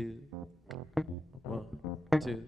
two. One, two,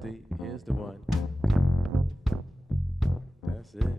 three. Here's the one. That's it.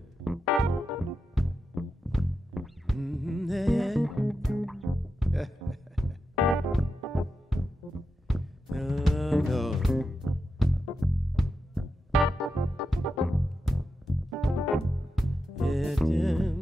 Mm, yeah. no, no. Yeah, yeah.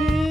Yeah.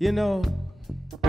You know,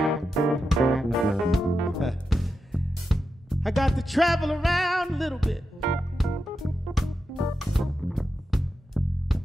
I got to travel around a little bit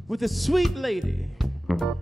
with a sweet lady, a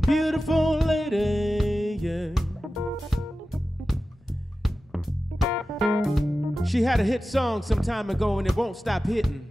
beautiful lady, yeah. She had a hit song some time ago and it won't stop hitting.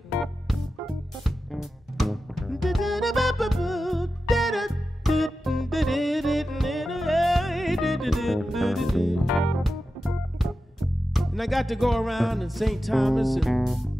And I got to go around in St. Thomas and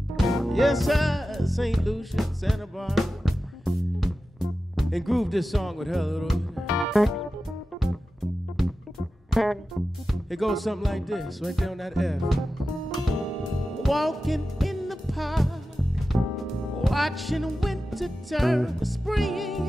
yes, sir, St. Lucia, Santa Barbara, and groove this song with her a little. It goes something like this, right there on that F. Walking in the park, watching winter turn to spring.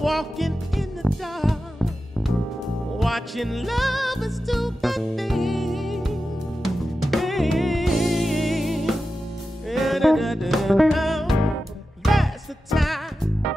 Walking in the dark, watching lovers do good things. Oh, that's the time.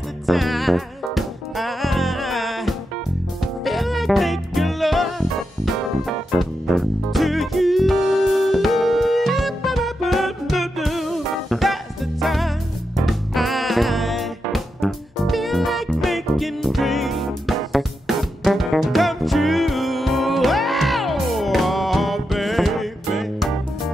The time.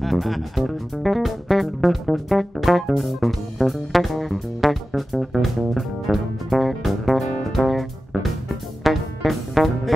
hey,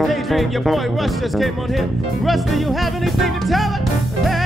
Daydream, your boy Russ just came on here. Russ, do you have anything to tell us? Hey!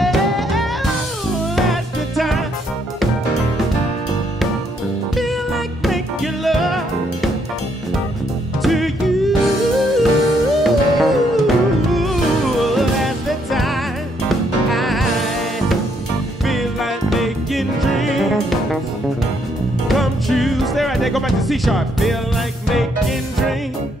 Come Tuesday, right there, go back to C sharp. Feel like making dreams.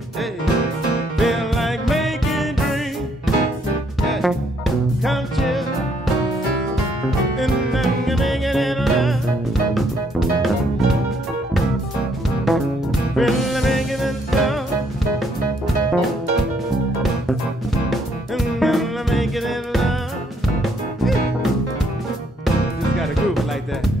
like that.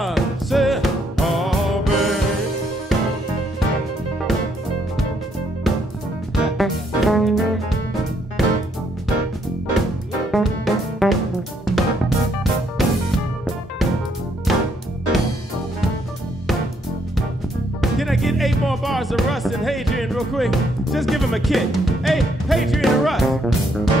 bars of Russ and Hadrien real quick. Just give him a kick. Hey, Hadrien and Russ.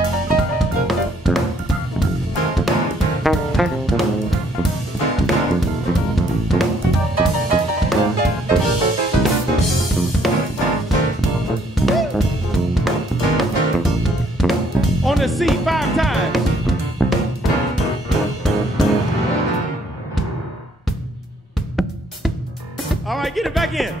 right, get it back in.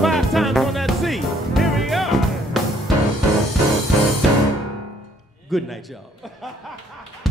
Five times on that Here we go. Good night, y'all.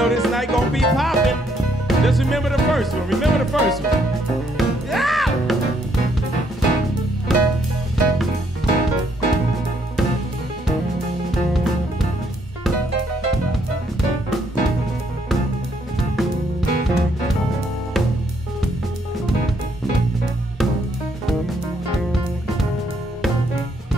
know this night gonna be popping. Just remember the first one. Remember the first one.